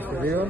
δικαστηρίων.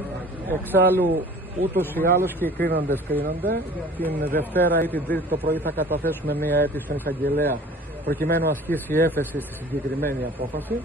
Εξάλλου, ούτως ή άλλως και οι κρίνοντες κρίνονται. Την Δευτέρα ή την Τρίτη το πρωί θα καταθέσουμε μία αίτηση στον εισαγγελέα προκειμένου να ασκήσει έφεση στη συγκεκριμένη απόφαση,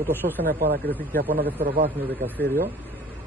ούτως ώστε να επανακριθεί και από ένα δευτεροβάθμιο δικαστήριο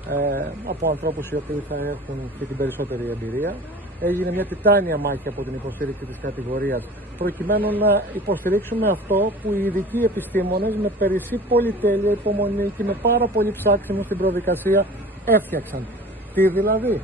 ε, από ανθρώπους οι οποίοι θα έχουν και την περισσότερη εμπειρία. Έγινε μια τιτάνια μάχη από την υποστήριξη της κατηγορίας προκειμένου να υποστηρίξουμε αυτό που οι ειδικοί επιστήμονες με περισσή πολυτέλεια, υπομονή και με πάρα πολύ ψάξιμο στην προδικασία έφτιαξαν. Τι δηλαδή,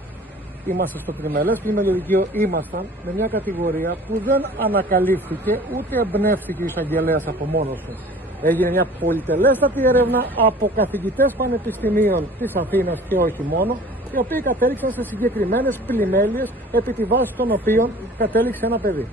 είμαστε στο τριμελές πλημελιωδικείο, ήμασταν με μια κατηγορία που δεν ανακαλύφθηκε ούτε εμπνεύστηκε ο εισαγγελέας από μόνος του. Έγινε μια πολυτελέστατη έρευνα από καθηγητές πανεπιστημίων της Αθήνας και όχι μόνο, οι οποίοι κατέληξαν σε συγκεκριμένες πλημέλειες επί τη βάση των οποίων κατέληξε ένα παιδί.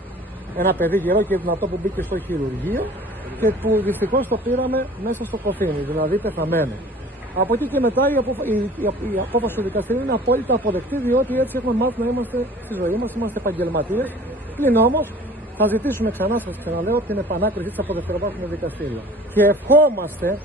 Ένα παιδί γερό και δυνατό που μπήκε στο χειρουργείο και που δυστυχώς το πήραμε μέσα στο κοφίνι, δηλαδή πεθαμένο. Από εκεί και μετά η, αποφα... η... η απόφαση του δικαστηρίου είναι απόλυτα αποδεκτή, διότι έτσι έχουμε μάθει να είμαστε στη ζωή μας, είμαστε επαγγελματίες. Πλην όμως θα ζητήσουμε ξανά, σας ξαναλέω, την επανάκριση της από δευτεροβάθμιο δικαστήριο. Και ευχόμαστε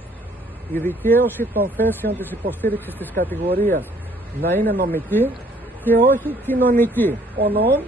η δικαίωση των θέσεων της υποστήριξης της κατηγορίας να είναι νομική και όχι κοινωνική. Ο νοόν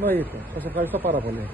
νοείται. Σας ευχαριστώ πάρα πολύ.